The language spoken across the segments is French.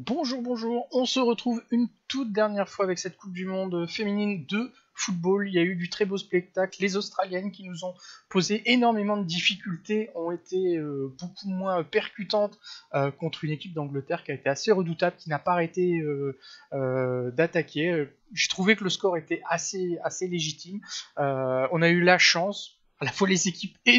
Bonjour, bonjour, on se retrouve une toute dernière fois avec cette Coupe du Monde féminine de football. Il y a eu du très beau spectacle. Les Australiennes qui nous ont posé énormément de difficultés ont été euh, beaucoup moins percutantes euh, contre une équipe d'Angleterre qui a été assez redoutable, qui n'a pas arrêté euh, d'attaquer. Je trouvais que le score était assez, assez légitime. on a eu la chance, à la fois les équipes et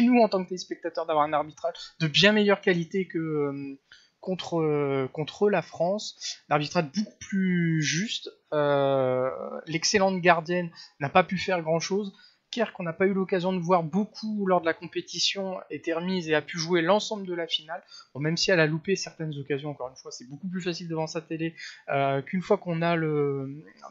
nous en tant que téléspectateurs, d'avoir un arbitrage de bien meilleure qualité que contre, euh, contre la France. L'arbitrage beaucoup plus juste. Euh, l'excellente gardienne n'a pas pu faire grand chose. Kerr, qu'on n'a pas eu l'occasion de voir beaucoup lors de la compétition, était remise et a pu jouer l'ensemble de la finale. Bon, même si elle a loupé certaines occasions, encore une fois, c'est beaucoup plus facile devant sa télé euh, qu'une fois qu'on a le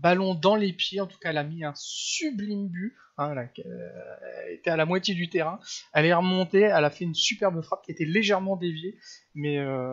ballon dans les pieds. En tout cas, elle a mis un sublime but. Hein, elle était à la moitié du terrain. Elle est remontée, elle a fait une superbe frappe qui était légèrement déviée, mais euh,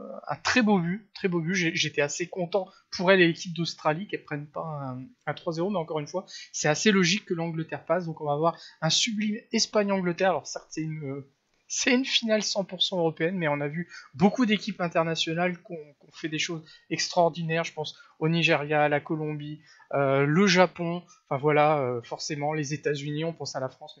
un très beau but, très beau but. J'étais assez content pour elle et l'équipe d'Australie qu'elle prennent pas un, un 3-0, mais encore une fois, c'est assez logique que l'Angleterre Donc on va avoir un sublime Espagne-Angleterre. Alors certes, c'est une c'est une finale 100% européenne, mais on a vu beaucoup d'équipes internationales qui ont, fait des choses extraordinaires. Je pense au Nigeria, la Colombie, euh, le Japon, enfin voilà, euh, forcément les États-Unis, on pense à la France.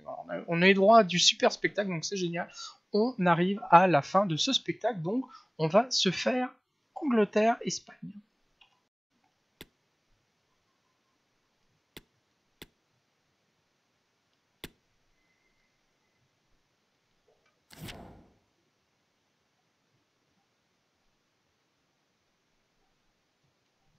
on, a, on a eu droit à du super spectacle, donc c'est génial. On arrive à la fin de ce spectacle, donc on va se faire Angleterre-Espagne.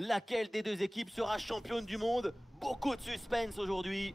Laquelle des deux équipes sera championne du monde? Beaucoup de suspense aujourd'hui.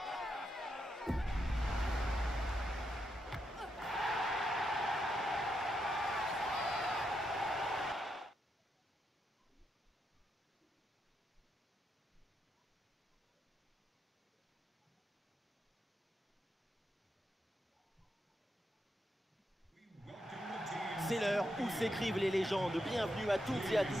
C'est l'heure où s'écrivent les légendes. Bienvenue à toutes et à tous.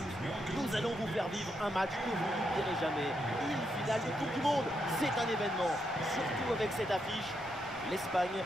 Nous allons vous faire vivre un match que vous n'oublierez jamais. Une finale de Coupe du Monde, c'est un événement. Surtout avec cette affiche, l'Espagne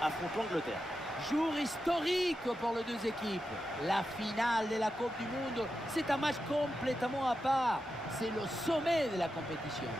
affronte l'Angleterre. Jour historique pour les deux équipes. La finale de la Coupe du Monde, c'est un match complètement à part. C'est le sommet de la compétition.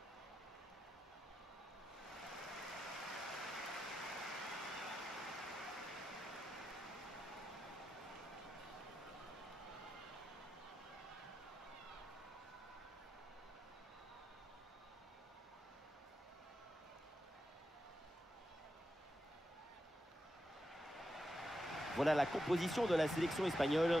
Voilà la composition de la sélection espagnole.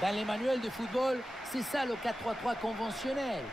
Dans les manuels de football, c'est ça le 4-3-3 conventionnel.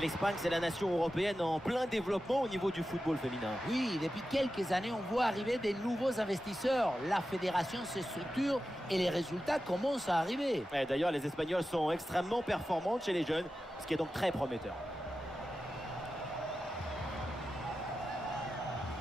L'Espagne, c'est la nation européenne en plein développement au niveau du football féminin. Oui, depuis quelques années, on voit arriver des nouveaux investisseurs. La fédération se structure et les résultats commencent à arriver. D'ailleurs, les Espagnols sont extrêmement performantes chez les jeunes, ce qui est donc très prometteur.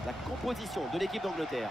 La composition de l'équipe d'Angleterre.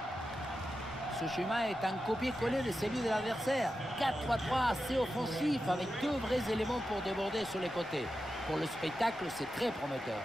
Ce schéma est un copier-coller de celui de l'adversaire. 4-3-3 assez offensif avec deux vrais éléments pour déborder sur les côtés. Pour le spectacle, c'est très prometteur.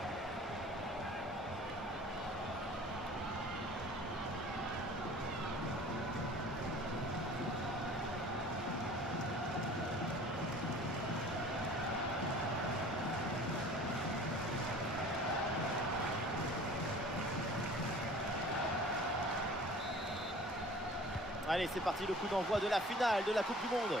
Allez, c'est parti, le coup d'envoi de la finale de la Coupe du Monde.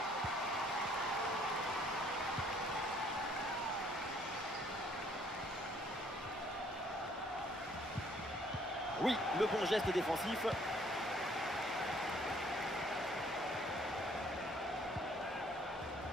Oui, le bon geste défensif.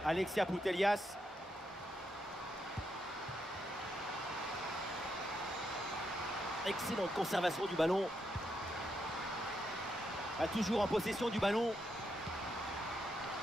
Alexia Poutelias. Excellente conservation du ballon. A toujours en possession du ballon.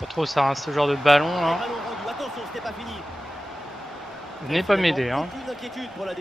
Pas trop ça, hein, ce genre de ballon rendu. Attention, n'est pas fini. Venez pas m'aider, hein.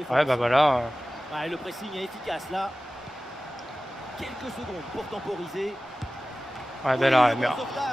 Ouais, bah voilà. Ouais, le pressing est efficace là. Quelques secondes pour temporiser. Ouais, bah là.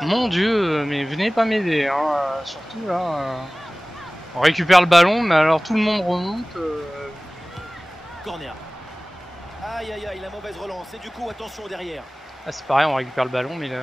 Mon dieu, mais venez pas m'aider, hein. euh, Surtout là. euh, On récupère le ballon, mais alors tout le monde remonte. euh, Corner. Aïe aïe aïe, la mauvaise relance. Et du coup, attention derrière. Ah, c'est pareil, on récupère le ballon, mais le,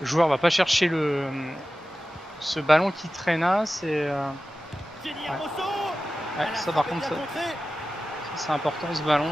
le joueur va pas chercher le ce ballon qui traînasse et euh, Jenny Ouais. Hermoso ouais, Elle a ça par contre ça- c'est important ce ballon.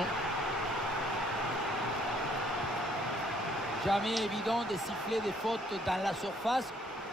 Jamais évident de siffler des fautes dans la surface,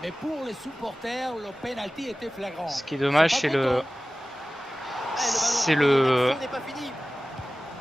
mais pour les supporters, le penalty était flagrant. Ce qui est dommage, c'est le Eh, c'est le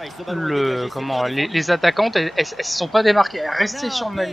est le c'est comment les, attaquantes elles, elles, elles se sont pas démarquées, elles restaient sur le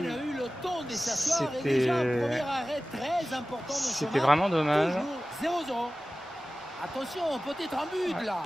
C'était- vraiment dommage. Toujours 0-0. Attention, peut-être un but Ouais. là.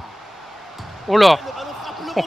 Oh là,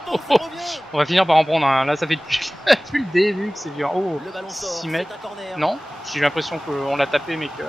on va finir par en prendre un. Là, ça fait depuis, depuis le début que c'est violent. Oh, Le ballon sort, 6 c'est mètres. un. Non, j'ai l'impression qu'on l'a tapé, mais que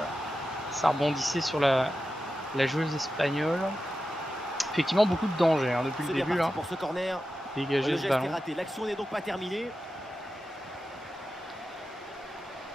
ça rebondissait sur la, la joueuse espagnole. Effectivement, beaucoup de danger hein, depuis le début. Là. pour ce corner. Dégager Le ce ballon. L'action n'est donc pas terminée.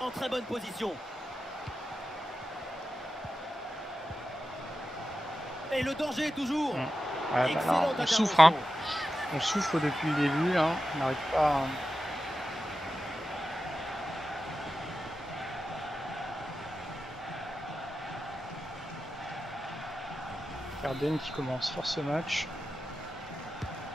En très bonne position. Et le danger toujours. Mm. Bah là, on souffre, hein. on souffre depuis le début. Hein. On n'arrive pas. à- Garden qui commence fort ce match.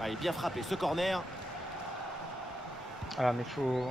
Ah, il est bien frappé ce corner. Ah mais faut...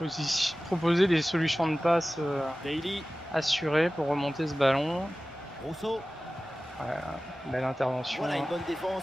posi- proposer des solutions de passe euh, Daily, assurées pour remonter ce ballon. Rousseau. Belle intervention. Voilà hein. une bonne défense.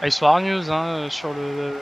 Ah, ils sont hargneuses hein, euh, sur le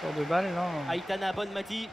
tour de balle là. Aitana Bonmati.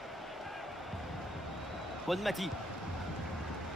Bonmati.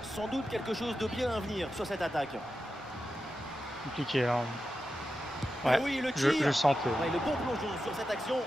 Sans doute quelque chose de bien à venir sur cette attaque. Compliqué là. Ah Ouais, oui, le Je, tir. je sentais. Ouais, le bon plongeon sur cette action.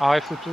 Arrêt photo.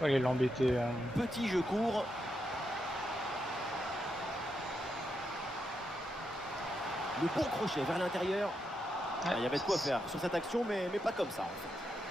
L'embêter. euh. Petit jeu court. Le bon crochet vers l'intérieur. Ah, Il y avait de quoi faire sur cette action, mais, mais pas comme ça en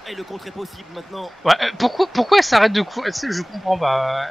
fait. Et le contre est possible maintenant. Ouais, euh, pourquoi, pourquoi elle s'arrête de courir Je comprends pas.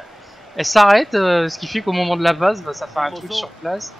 Elle s'arrête, euh, ce qui fait qu'au moment de la base, bah, ça fait un truc sur place.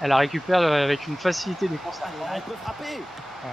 Elle la récupère euh, avec une facilité des courses. Allez, elle peut frapper.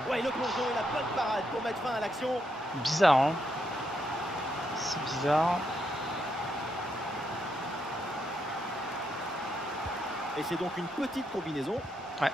Ouais, le plongeon et la bonne parade pour mettre fin à l'action. Bizarre, hein C'est bizarre. Et c'est donc une petite combinaison. Ouais.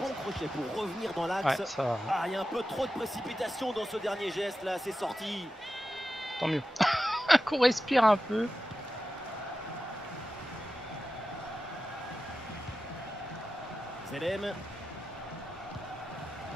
Bon crochet pour revenir dans Ouais, l'axe. ça va. Ah, il y a un peu trop de précipitation dans ce dernier geste là, c'est sorti. Tant mieux. Qu'on respire un peu.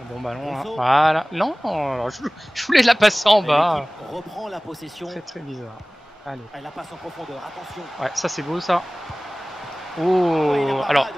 Un bon ballon. hein. Voilà. Non, je, je voulais la passer en bas. reprend la possession. Très très bizarre. Allez. Elle la passe en profondeur, attention. Ouais, ça c'est beau ça. Oh, est alors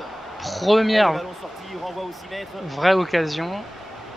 première Le ballon sorti, renvoi au 6 mètres. vraie occasion.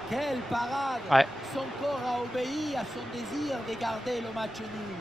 Quelle parade Ouais. Son corps a obéi à son désir de garder le match nul.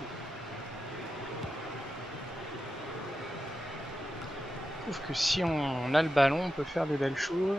Trouve que si on a le ballon, on peut faire des belles choses.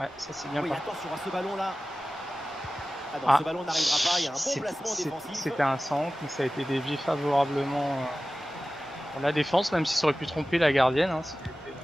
Ouais, ça c'est bien Oui, attention à ce ballon là. Ah non, Ah, ce ballon n'arrivera pas, il y a un bon placement défensif. C'était un centre, mais ça a été dévié favorablement euh, pour la défense, même si ça aurait pu tromper la gardienne, hein, si était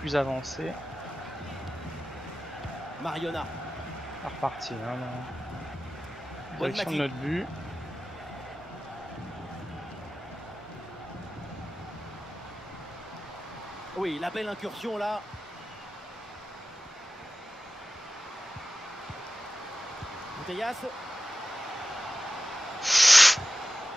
plus avancée. Mariona, reparti. Hein, Bonne Direction de notre but. Oui, la belle incursion là. Putellas.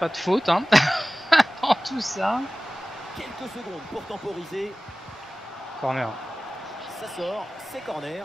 Pas de faute, hein. Dans tout ça. Quelques secondes pour temporiser. Corner. Ça sort, c'est corner.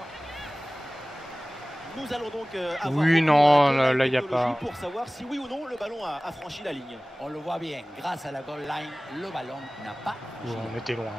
Nous allons donc euh, avoir Oui, non, là- là, y a pas. pour savoir si oui ou non le ballon a, a franchi la ligne. On le voit bien, grâce à la goal line, le ballon n'a pas bougé. on était loin.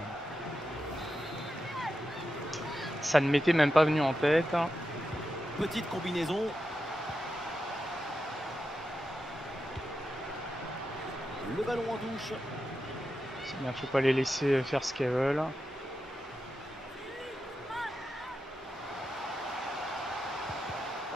Ça ne m'était même pas venu en tête. Petite combinaison. Le ballon en touche. C'est bien, faut pas les laisser faire ce qu'elles veulent.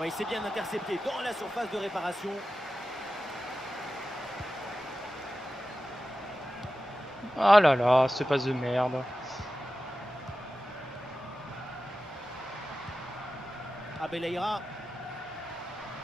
Ouais, c'est bien intercepté dans la surface de réparation. Ah là là, ce passe de merde. Abeleira.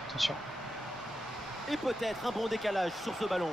Attention. Et peut-être un bon décalage sur ce ballon.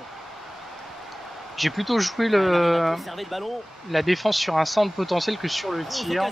J'ai plutôt joué Il le, la défense sur un centre potentiel que sur le tir.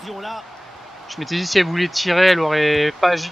Je m'étais dit si elle voulait tirer, elle aurait pas agi.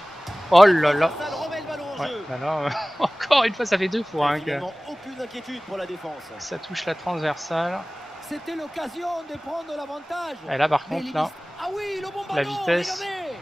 Oh là là. Ouais, bah là, euh, encore une fois, ça fait deux fois hein, Et que finalement, aucune inquiétude pour la défense. ça touche la transversale. C'était l'occasion de prendre l'avantage. Et là, par contre, là, Ah oui, le bon la ballon, vitesse. regardez.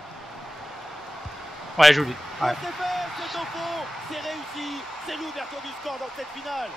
ouais, joli. Ouais. C'est fait, c'est au fond, c'est réussi, c'est l'ouverture du score dans cette finale.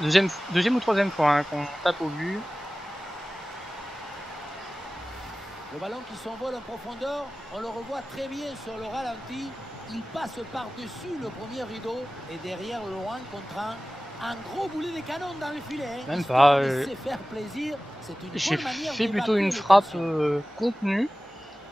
Deuxième, deuxième ou troisième fois hein, qu'on tape au but. Le ballon qui s'envole en profondeur, on le revoit très bien sur le ralenti. Il passe par-dessus le premier rideau et derrière loin contre un, un gros boulet de canon dans le filet. hein. Même pas, euh, faire plaisir. C'est une J'ai fait plutôt une frappe euh, contenue.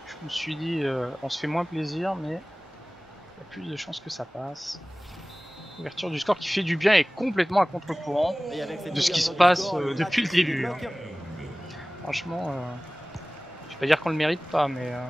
Je me suis dit, euh, on se fait moins plaisir, mais il y a plus de chances que ça passe. Ouverture du score qui fait du bien et complètement à contre-courant. De ce qui se passe, euh, depuis le début, débloque. Franchement, je vais pas dire qu'on le mérite pas, mais euh,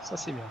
ça c'est bien.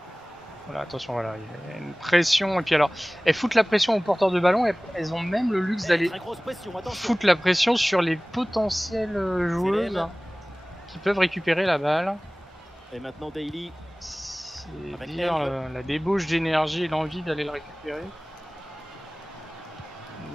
Voilà, attention, voilà, il y a une pression et puis alors, elles foutent la pression aux porteurs de ballon et elles ont même le luxe d'aller pression, attention. foutre la pression sur les potentielles euh, joueuses qui peuvent récupérer la balle. Et maintenant Daily, C'est dire la débauche d'énergie et l'envie d'aller le récupérer.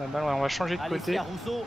La balle, ouais, on va changer de côté. Rousseau.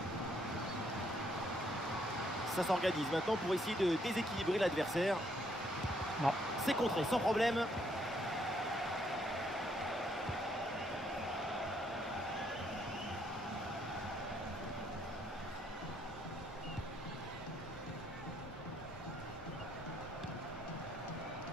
Ça s'organise maintenant pour essayer de déséquilibrer l'adversaire. Non. C'est contré sans problème.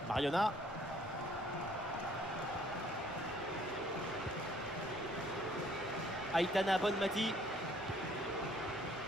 Mariona. Aitana Bonmati.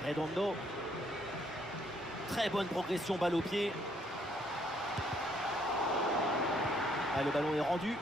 Redondo. Très bonne progression, balle au pied. Ah, le ballon est rendu.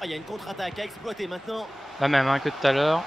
Ah, il y a une contre-attaque à exploiter maintenant. La même hein, que tout à l'heure.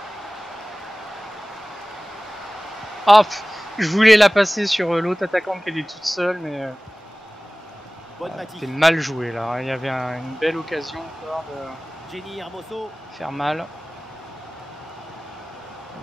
Ah, pff, je voulais la passer sur euh, l'autre attaquante qui était toute seule, mais euh, Bonne Mati. c'était mal joué là. Il y avait un- une belle occasion encore de Jenny Hermoso. faire mal.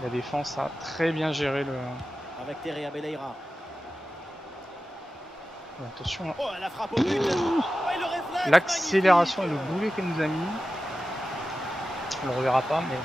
La défense a très bien géré le. Avec Terre Beleira. Attention, Oh, la frappe au but. Oh, l'accélération et le boulet qu'elle nous a mis. On le reverra pas, mais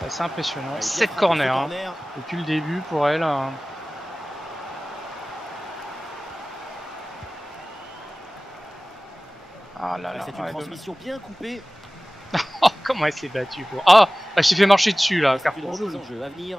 c'est assez impressionnant. Ouais, bien 7 frappé, corners hein, depuis le début pour elle. hein. Ah là là, C'est une ouais, transmission bien coupée. Oh, comment elle s'est battue pour... Ah, elle s'est fait marcher dessus là, carton jaune. remise en jeu à venir.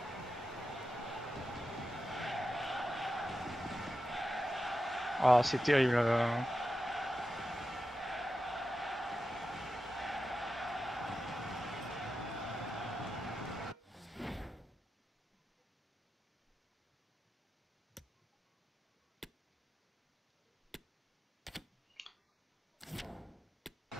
Ah, c'est terrible.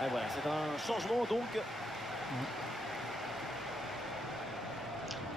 Et voilà, c'est un changement donc.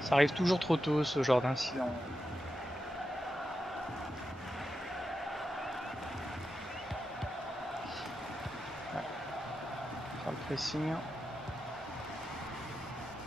Ça arrive toujours trop tôt ce genre d'incident. Ouais. Faire le pressing.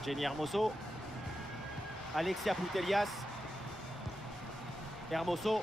Jenny Hermoso. Alexia Putellas. Hermoso.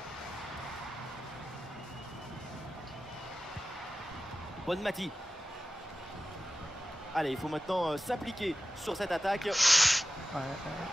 Bonne Mati. Allez, il faut maintenant euh, s'appliquer sur cette attaque.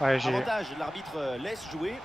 Ouais. Avantage, l'arbitre euh, laisse jouer.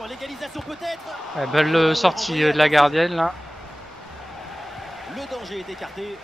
Oh, l'égalisation peut-être. Ouais, belle sortie euh, de la gardienne là. Le danger est écarté.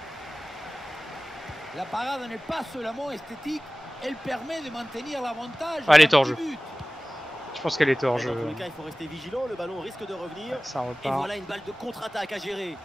La parade n'est pas seulement esthétique, elle permet de maintenir l'avantage. Ah, elle est. Je pense qu'elle est hors Dans tous les cas, il faut rester vigilant. Le ballon risque de revenir. Ça Et repart. voilà une balle de contre-attaque à gérer.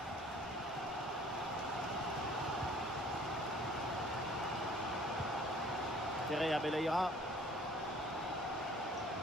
Terre à Belaïra.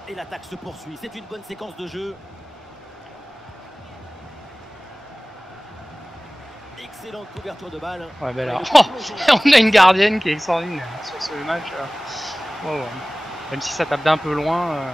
Et l'attaque se poursuit. C'est une bonne séquence de jeu. Excellente couverture de balle. Ouais, ben là. Oh, on a une gardienne qui est extraordinaire sur ce match. euh. Oh, ouais. Même si ça tape d'un peu loin. euh.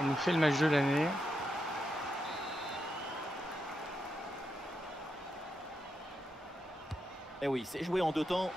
Elle nous fait le match de l'année. Eh oui, c'est joué en deux temps.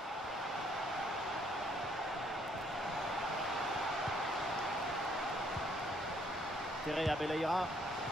Terre à Belaïra.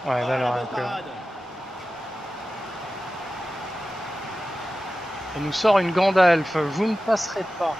Ouais, Ah, ben la alors, nous sort une Gandalf. Vous ne passerez pas.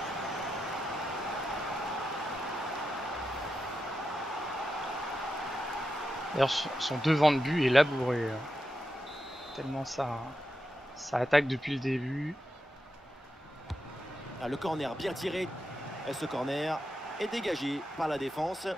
D'ailleurs, son- devant de but est labouré. euh. Tellement ça, ça attaque depuis le début. Ah, le corner bien tiré. Et ce corner est dégagé par la défense.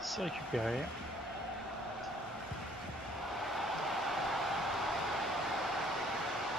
C'est récupéré.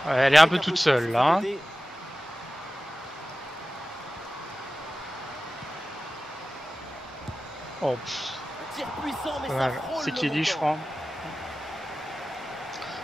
Ouais, elle est un peu toute seule là. hein. Oh, c'est qui dit, je crois.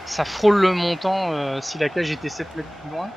Ça frôle le montant euh, si la cage était 7 mètres plus loin.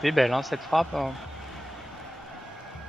C'est belle hein, cette frappe. hein.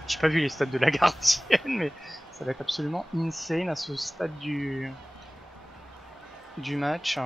J'ai pas vu les stats de la gardienne, mais ça va être absolument insane à ce stade du, du match.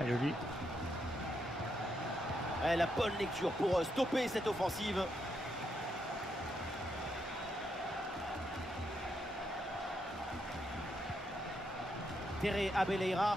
Ah, joli. Eh, la bonne lecture pour euh, stopper cette offensive. Terre Abeleira.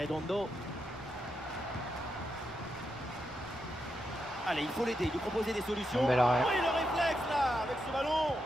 Redondo. Allez, il faut l'aider, lui proposer des solutions. Un bel arrêt. Oui, le réflexe là, avec ce ballon.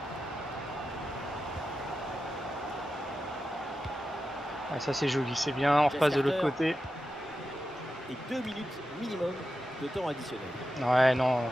Ouais, ça c'est joli, c'est bien. On repasse de l'autre côté. Et deux minutes minimum de temps additionnel. Ouais, non.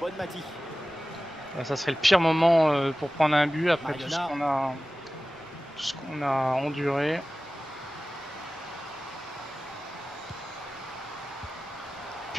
Bonne Mati. Ouais, ça serait le pire moment euh, pour prendre un but après tout ce Mariona. qu'on a, tout ce qu'on a enduré.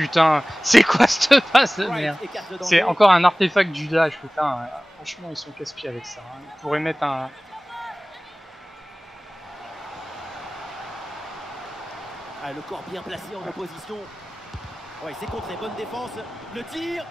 Putain, c'est quoi cette passe de merde C'est encore un artefact du dash, putain. Franchement, ils sont casse-pieds avec ça. hein. Ils pourraient mettre un. Ah, le corps bien placé en opposition. Ouais, c'est contré, bonne défense. Le tir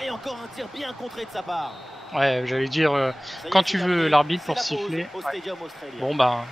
et encore un tir bien contré de sa part. Ouais, j'allais dire. euh, Quand tu veux l'arbitre pour la siffler, ouais. Bon bah,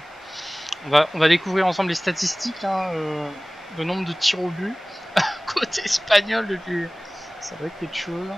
on va, on va découvrir ensemble les statistiques, hein, euh, le nombre de tirs au but côté espagnol depuis. Ça doit être quelque chose.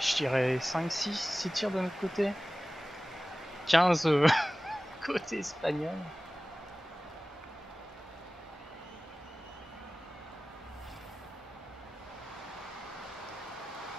Je dirais 5, 6, 6 tirs de notre côté. 15 euh, côté espagnol.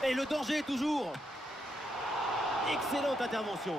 Et le danger toujours. Excellente intervention.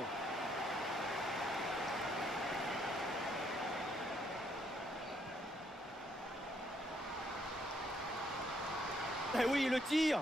Eh oui, le tir.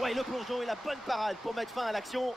Ouais, le plongeon et la bonne parade pour mettre fin à l'action.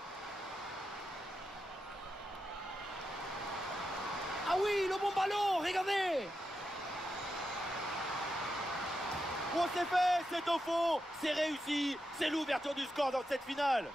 Ah oui, le bon ballon, regardez Oh, c'est fait, c'est au fond, c'est réussi, c'est l'ouverture du score dans cette finale.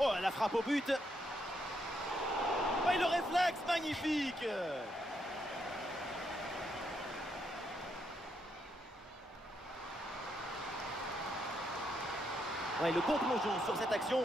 Oh, la frappe au but. Oh, le réflexe, magnifique. Ouais, le bon plongeon sur cette action.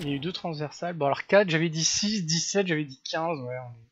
Il y a eu deux transversales. Bon, alors 4, j'avais dit 6, 17, j'avais dit 15. Ouais, on est,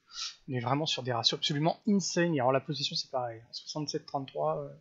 on est vraiment sur des ratios absolument insane. Alors la position, c'est pareil. 67-33, ouais.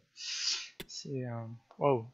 c'est. Euh... Waouh.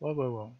Waouh, waouh, waouh.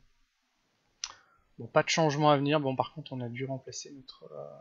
Bon, pas de changement à venir. Bon, par contre, on a dû remplacer notre euh,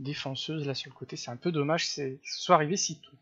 défenseuse là sur le côté. C'est un peu dommage que ce soit arrivé si tôt.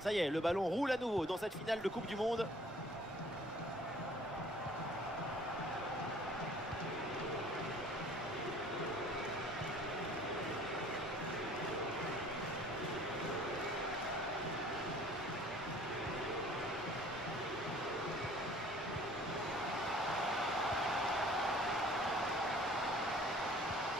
Ça y est, le ballon roule à nouveau dans cette finale de Coupe du Monde.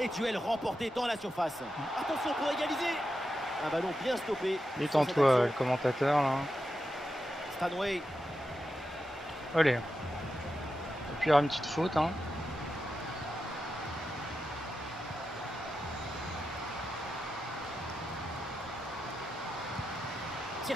Et duel remporté dans la surface. Attention pour égaliser. Un ballon bien stoppé. Détends-toi, le commentateur là. Stanway. Allez. Et puis il y aura une petite faute. Hein.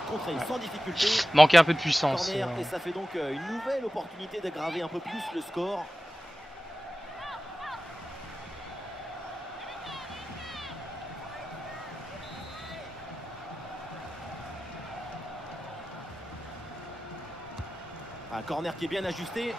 Contré Ouais. sans difficulté. Manquait un peu de puissance. Corner, euh. et ça fait donc euh, une nouvelle opportunité d'aggraver un peu plus le score. Un corner qui est bien ajusté.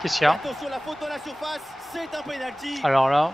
Qu'est-ce qu'il y a Attention, la faute dans la surface, c'est un penalty. Alors là,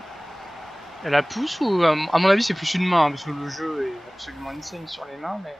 elle la pousse ou euh, à mon avis c'est plus une main hein, parce que le jeu est absolument insane sur les mains mais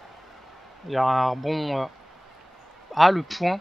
il y a un rebond. euh, Ah le point.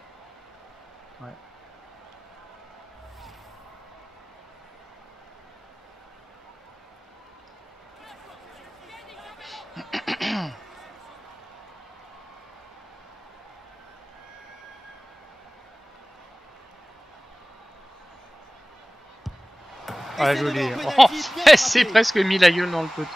Ouais, c'est joli. Oh, s'est frappé. presque mis la gueule dans le poteau.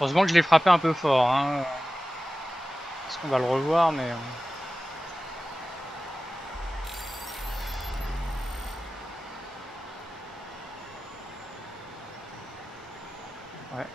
Heureusement que je l'ai frappé un peu fort. Hein. Parce qu'on va le revoir, mais. euh, Ouais.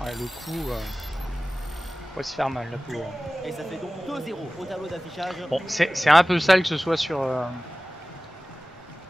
Ouais, le coup. Euh... va se faire mal, la pauvre. Et ça fait donc 2-0 au tableau d'affichage. Bon, c'est un peu sale que ce soit sur euh,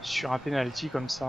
sur un penalty comme ça.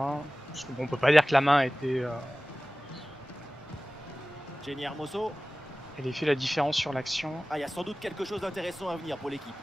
Parce que bon, on peut pas dire que la main a été, euh, Jenny Hermoso. elle ait fait la différence sur l'action. Ah, il y a sans doute quelque chose d'intéressant à venir pour l'équipe.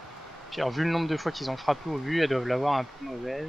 Puis alors, vu le nombre de fois qu'ils ont frappé au but, elles doivent l'avoir un peu mauvaise.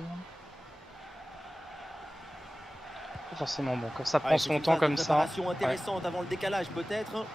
Pas forcément bon. Quand ça prend Ouais, son temps comme ça, intéressante avant le décalage peut-être.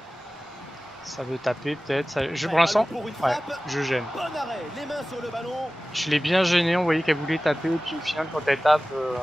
Ça veut taper peut-être. Je, pour l'instant, ouais, je gêne. Je l'ai bien gêné, on voyait qu'elle voulait taper, et puis au final, quand elle tape, euh,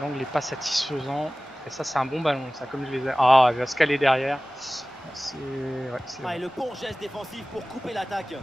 l'angle n'est pas satisfaisant. Et ça, c'est un bon ballon, ça, comme je les ai. Ah, elle va se caler derrière. C'est ouais, c'est Ah, le bon geste défensif pour couper l'attaque.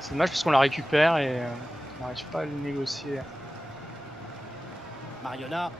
c'est dommage parce qu'on la récupère et euh, on n'arrive pas à le négocier. Mariona,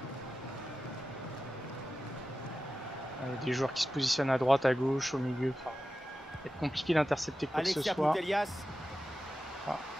Il y a des joueurs qui se positionnent à droite, à gauche, au milieu. Enfin, ça va être compliqué d'intercepter quoi que ce soit. Putellas.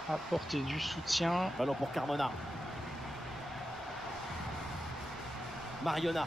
Apporter du soutien. Ballon pour Carmona. Mariona.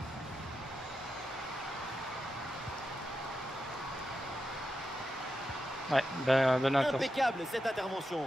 Ouais, ben, interception. Impeccable cette intervention.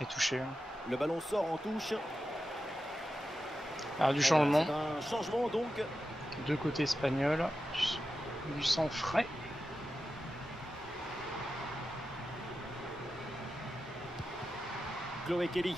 Et touché. hein. Le ballon sort en touche. Alors du changement, C'est un changement donc. deux côtés espagnols. Du- Du sang frais. Chloé Kelly.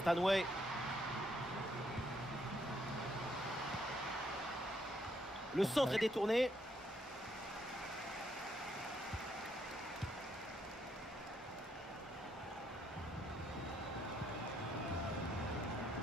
Stanway. Le centre est détourné.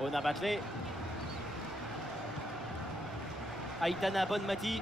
Ona Batley. Aitana Bonmati.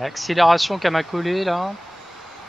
L'accélération qu'a m'a collé là.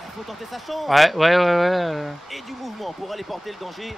Il faut tenter sa chance. Ouais, ouais, ouais, ouais. euh. Et du mouvement pour aller porter le danger.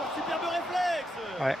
Oh, superbe réflexe Ouais.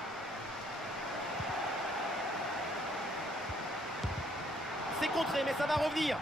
C'est contré, mais ça va revenir.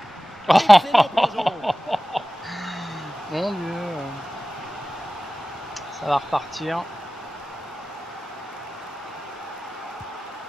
Oh, mon dieu. Ça va repartir.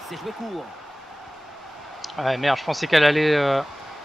C'est joué court. Ouais, merde, je pensais qu'elle allait. euh,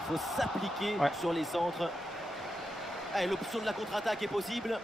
faut s'appliquer Ouais. sur les centres. Ah, et L'option de la contre-attaque est possible.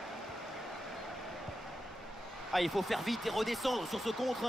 Ah, il faut faire vite et redescendre sur ce contre.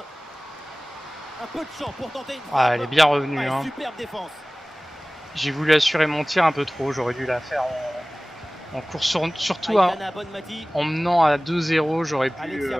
Un peu de champ pour tenter une frappe. elle est bien revenue. Ah, hein. Superbe défense. J'ai voulu assurer mon tir un peu trop. J'aurais dû la faire en, en course. sur- Surtout en menant à 2-0, j'aurais pu. Euh.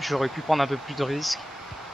J'aurais pu prendre un peu plus de risques.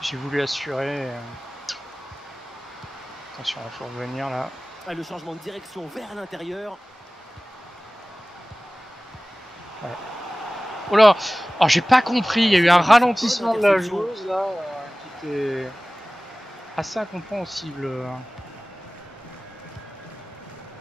J'ai voulu assurer. euh. Attention, il faut revenir là. Ah, le changement de direction vers l'intérieur. Oh là Oh, j'ai pas compris. Il y a eu un ralentissement de la joueuse là euh, qui était assez incompréhensible.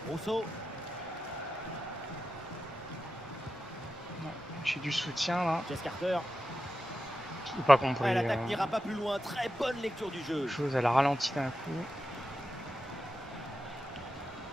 Rousseau. J'ai du soutien là. Jess Carter. J'ai pas compris. Ah, L'attaque euh. n'ira pas plus loin. Très bonne lecture du jeu. chose, elle a ralenti d'un coup.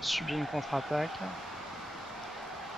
Subit une contre-attaque.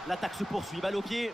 L'attaque se poursuit. Balle au pied.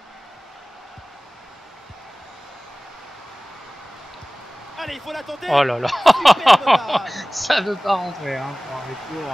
Allez, il faut la tenter. Oh là là, ça veut pas rentrer hein, pour un retour.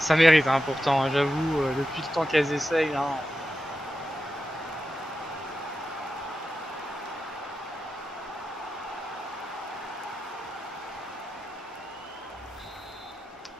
Ça mérite hein, pourtant, hein, j'avoue, euh, depuis le temps qu'elles essayent.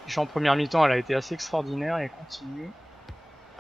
Déjà en première mi-temps, elle a été assez extraordinaire et elle continue.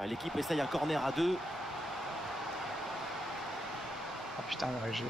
Ah, L'équipe essaye un corner à deux. Ah putain, ouais, j'ai...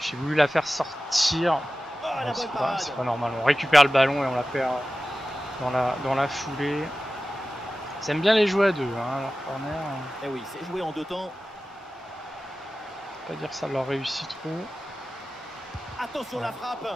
J'ai voulu la faire sortir. Oh, bonne c'est pas, pas normal. On récupère le ballon et on la perd dans la, dans la foulée. Ils aiment bien les jouer à deux, hein, leur corner. Eh oui, c'est joué en deux temps. Pas dire que ça leur réussit trop. Attention Ouais. la frappe.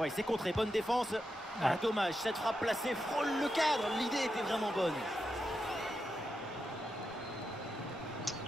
Oui, c'est contré. Bonne défense. Ah, dommage, cette frappe placée frôle le cadre. L'idée était vraiment bonne.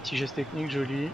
Petit geste technique joli.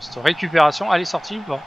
Cette récupération, elle est sortie ou pas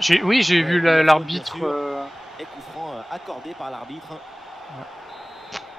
J'ai, Oui, j'ai Ouais, vu l'arbitre. sûr. euh, Et coup franc euh, accordé par l'arbitre.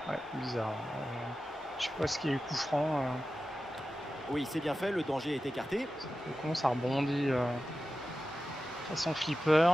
Ouais, bizarre. Euh, je sais pas ce qui est coup franc. euh. Oui, c'est bien fait. Le danger est écarté. C'est con, ça rebondit façon flipper.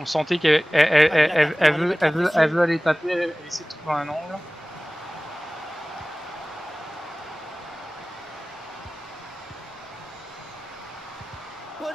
On sentait qu'elle veut, mettre la elle, veut, pression. elle veut aller taper, elle elle essaie de trouver un angle.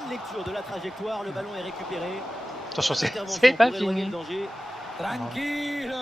Bonne lecture de la trajectoire. Le ballon est récupéré. Attention, c'est pas fini. Tranquille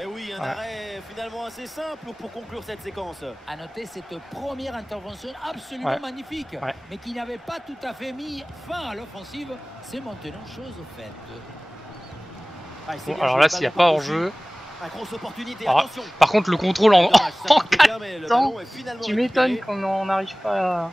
Eh oui, un Ouais. arrêt finalement assez simple pour conclure cette séquence. À noter cette première intervention absolument Ouais. magnifique, Ouais. mais qui n'avait pas tout à fait mis fin à l'offensive. C'est maintenant chose faite. Ah, et Bon, alors là, s'il n'y a pas hors-jeu, Ah, grosse opportunité, Ah, attention. par contre, le contrôle en. En mais le temps, Tu m'étonnes qu'on n'en arrive pas à.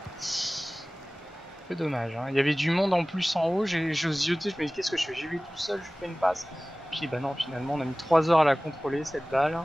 Dommage. Hein. Il y avait du monde en plus en haut. J'ai ziotais, je me dis qu'est-ce que je fais? J'y vais tout seul, je fais une passe. Puis bah non, finalement, on a mis 3 heures à la contrôler cette balle.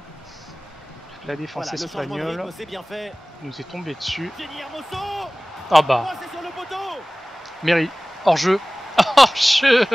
Toute la défense Voilà, espagnole rythme, c'est bien fait. nous est tombée dessus. Ah bah, Coincé sur le poteau mérite. Hors jeu. Hors jeu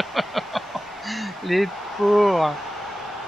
Les pauvres.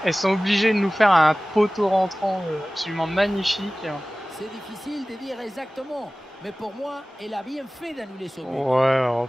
Elles sont obligées de nous faire un poteau rentrant euh, absolument magnifique. C'est difficile de dire exactement, mais pour moi, elle a bien fait d'annuler ce but. Ouais,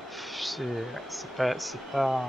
c'est pas c'est pas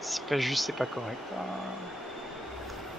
c'est pas juste, c'est pas correct hein,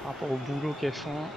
par rapport au boulot qu'elles font.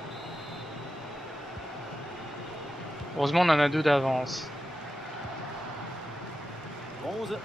Heureusement, on en a deux d'avance. Bronze.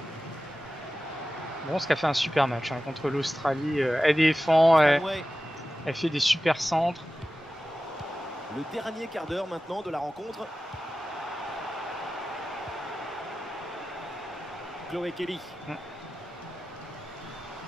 Bon, ce qui a fait un super match hein, contre l'Australie. euh, elle défend, elle, elle fait des super centres. Le dernier quart d'heure maintenant de la rencontre. Chloé Kelly. Mm.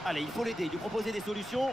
Allez, il faut l'aider, lui proposer des solutions.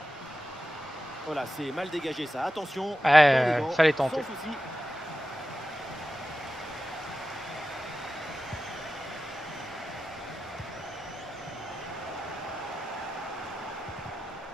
Voilà, c'est mal dégagé ça. Attention. les gants, fallait tenter. Sans souci.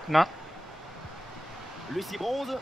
Main. Lucie Bronze.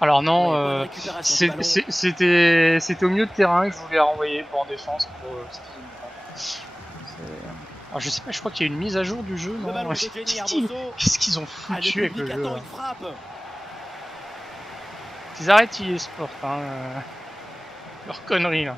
Alors non, Ouais, euh, c'était c'était au milieu de terrain que je voulais la renvoyer pour en défense. Pour, euh, Alors je sais pas, je crois qu'il y a une mise à jour du jeu, non Qu'est-ce qu'ils ont Ah, foutu avec le jeu arrêtent e-sport, hein. euh, Leur connerie là.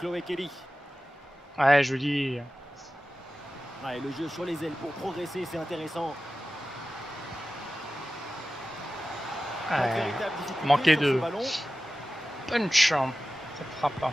Chloé Kelly. Ouais, joli. Ouais, le jeu sur les ailes pour progresser, c'est intéressant. Ouais. sur de-. Punch hein. Cette frappe là.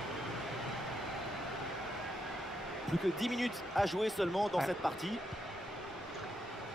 Plus que 10 minutes à jouer seulement dans cette partie.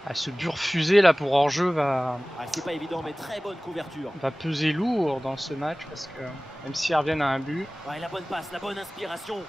Ah, ce dur fusée là pour hors-jeu va, Ah, c'est pas évident, mais très bonne couverture. va peser lourd dans ce match parce que même si elles reviennent à un but, Ouais, la bonne passe, la bonne inspiration.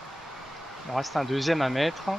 il en reste un deuxième à mettre.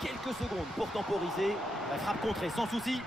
Quelques secondes pour temporiser. La frappe contrée sans souci.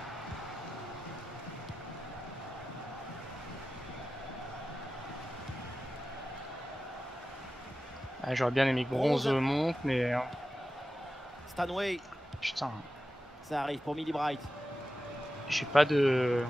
Ah, J'aurais bien aimé que Bronze Bronze. monte, mais euh, Stanway, putain, ça arrive pour Millie Bright. j'ai pas de.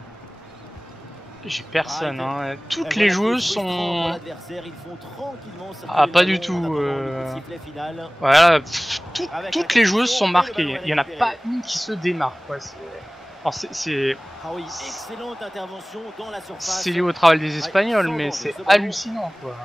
J'ai personne. Ah, Hein. Toutes les joueuses sont. l'adversaire, Ils font tranquillement circuler Ah, pas du tout, euh. Voilà, tout- toutes les joueuses sont marquées. Il y en a pas une qui se démarque. Quoi. C'est- Ah oui, excellente intervention dans la surface. c'est lié au travail des Ouais, Espagnols, mais c'est hallucinant. Quoi.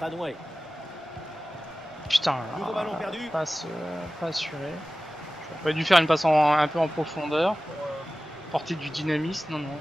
Stanway, Putain, Nouveau ballon ah, perdu. passe euh, pas assuré. J'aurais dû faire une passe en- un peu en profondeur pour euh, porter du dynamisme. Non, non.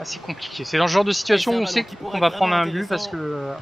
Ah, c'est compliqué. C'est dans ce genre de situation où on sait ballon qu'on va prendre un but parce que euh,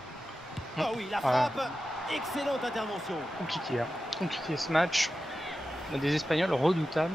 ah oui, la Voilà. frappe. Excellente intervention. compliqué, hein. compliqué ce match. On a des Espagnols redoutables.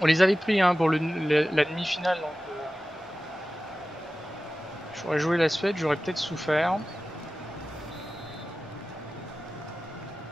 On les avait pris hein, pour le, le- la demi-finale, donc j'aurais joué la Suède, j'aurais peut-être souffert. En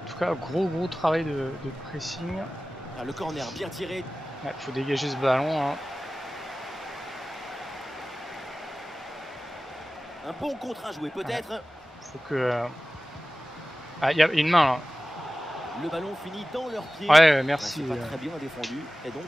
tout cas, gros gros travail de, de pressing. Ah, le corner bien tiré. Il faut dégager ce ballon. hein. Un bon contre à jouer peut-être. Faut que. euh, Ah, il y a une main là. Le ballon finit dans leurs pieds. Ouais, merci. Pas euh. très bien défendu. Et donc,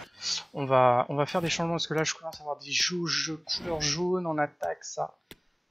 On va, on va faire des changements parce que là je commence à avoir des jauges couleur jaune en attaque, ça,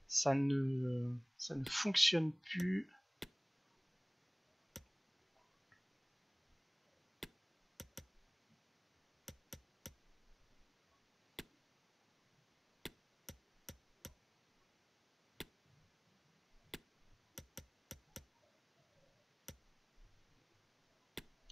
ça ne, ça ne fonctionne plus.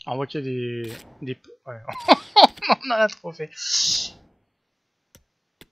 On voit qu'il y a des, des, ouais. on en a trop fait.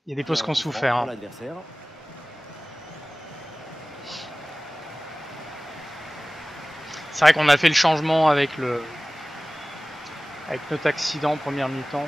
Il y a des coup franc souffert. hein. l'adversaire. C'est vrai qu'on a fait le changement avec le avec notre accident en première mi-temps.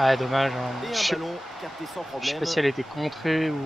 Ah dommage. hein. Et Je un sais- ballon capté sans je sais pas si elle était contrée ou.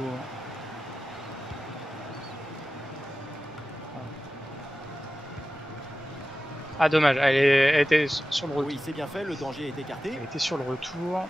Ah dommage, elle, est- elle était sur le retour. Oui, c'est bien fait. Le danger est écarté. Elle était sur le retour.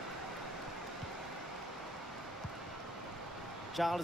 Charles.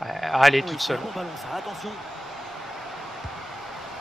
Ah, elle est Oui, toute seule. Bon ballon, ça. Attention.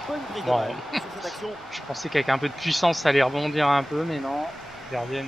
Bonne prise de Bon. balle sur cette action. Je pensais qu'avec un peu de puissance ça allait rebondir un peu, mais non. Euh,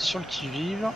sur le qui-vive.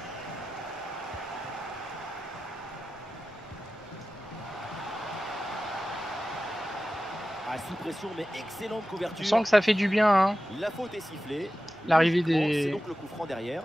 Ah, sous pression, mais excellente On couverture. sent que ça fait du bien, hein, La faute est sifflée. L'arrivée des- C'est donc le coup franc derrière.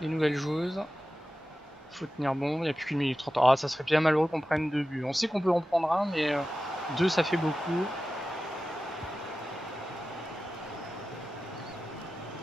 les nouvelles joueuses. Faut tenir bon, il n'y a plus qu'une minute trente. Ah, ça serait bien malheureux qu'on prenne deux buts. On sait qu'on peut en prendre un, mais euh, deux ça fait beaucoup.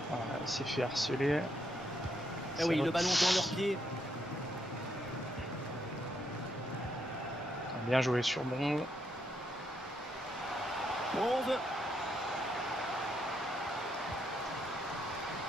Voilà, elle s'est fait harceler. Ah oui, le ballon dans leurs pieds. Bien joué sur Bronze. Bronze.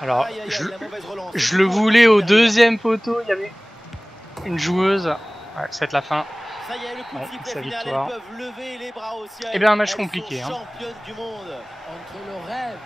Alors, Aïe, aïe, je, relance. je le voulais au deuxième poteau, il y avait une joueuse. Ouais, ça va être la fin. Ça y est, le coup de Ouais, sifflet sa final, victoire. elles peuvent lever les bras au ciel. Eh bien, un match Elles compliqué, sont hein. du monde. Entre le rêve,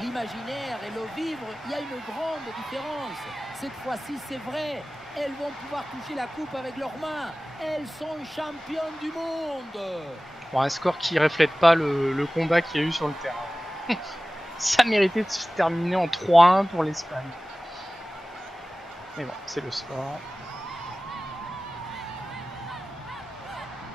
l'imaginaire et le vivre, il y a une grande différence. Cette fois-ci, c'est vrai, elles vont pouvoir toucher la coupe avec leurs mains. Elles sont championnes du monde. Un score qui reflète pas le, le combat qu'il y a eu sur le terrain. ça méritait de se terminer en 3-1 pour l'Espagne. Mais bon, c'est le sport.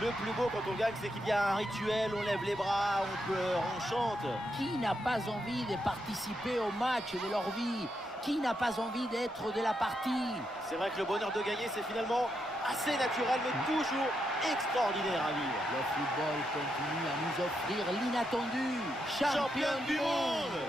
Le plus beau quand on gagne, c'est qu'il y a un rituel, on lève les bras, on pleure, on chante. Qui n'a pas envie de participer au match de leur vie? Qui n'a pas envie d'être de la partie? C'est vrai que le bonheur de gagner, c'est finalement assez naturel, mais toujours extraordinaire à vivre. Le football continue à nous offrir l'inattendu. Championne Championne du monde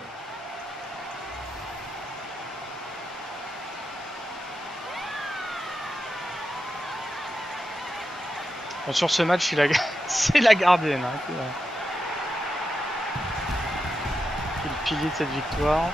Bon, sur ce match, c'est la, gardienne. Hein, le pilier de cette victoire.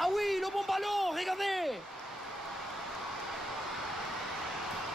Ah oui, le bon ballon, regardez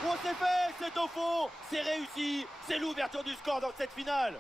Oh, c'est fait, c'est au fond, c'est réussi, c'est l'ouverture du score dans cette finale.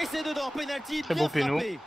Et c'est dedans, penalty, Très bien péno. frappé.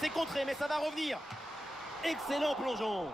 C'est contré, mais ça va revenir. Excellent plongeon.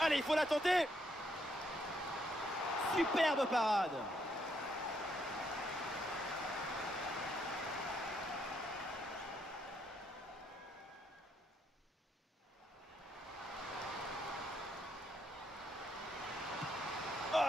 Allez, il faut la tenter. Superbe parade.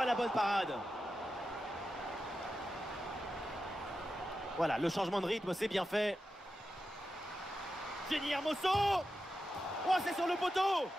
La bonne parade. Voilà, le changement de rythme, c'est bien fait. Jenny Hermoso Oh, c'est sur le poteau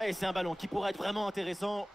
Et c'est un ballon qui pourrait être vraiment intéressant.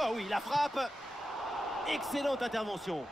Oh oui, la frappe Excellente intervention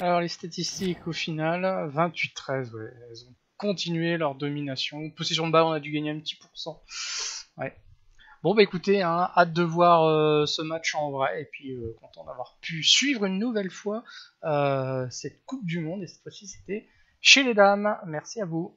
Alors les statistiques au final, 28-13, ouais, elles ont continué leur domination. Possession de balle, on a dû gagner un petit pourcent. Ouais. Bon bah écoutez, hein, hâte de voir euh, ce match en vrai, et puis euh, content d'avoir pu suivre une nouvelle fois euh, cette Coupe du Monde, et cette fois-ci c'était chez les dames. Merci à vous.